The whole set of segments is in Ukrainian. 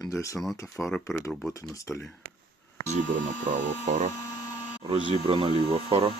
Sonata фара перед роботою на столі. Зібрана права фара. Розібрана ліва фара.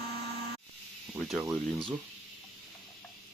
Витягли лінзу.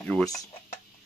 І ось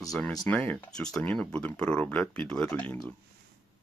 замість неї цю станіну будемо переробляти під led лінзу.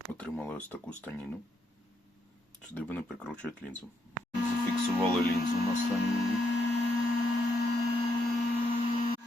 Отримали ось таку станіну. Сюди вони прикручують лінзу. Зафіксували лінзу на станіні.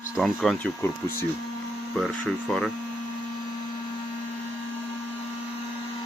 Стан кантів корпусів першої фари.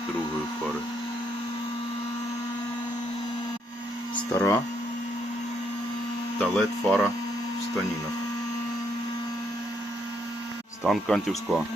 Другої фари. Стара та led фара в станінах. Стан кантів скла.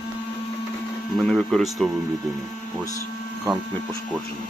Ми не використовуємо людину. Ось кант не пошкоджений.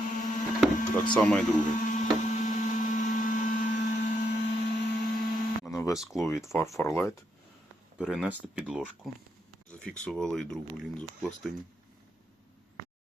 Так само і другий. Нове скло від Far Farlight перенесли під ложку. Зафіксували і другу лінзу в пластині.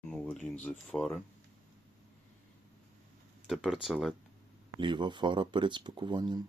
Нові лінзи фари. Тепер це LED. Ліва фара перед спакуванням.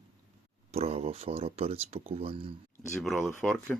Права фара перед спакуванням. Зібрали фарки.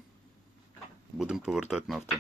Будемо повертати на авто.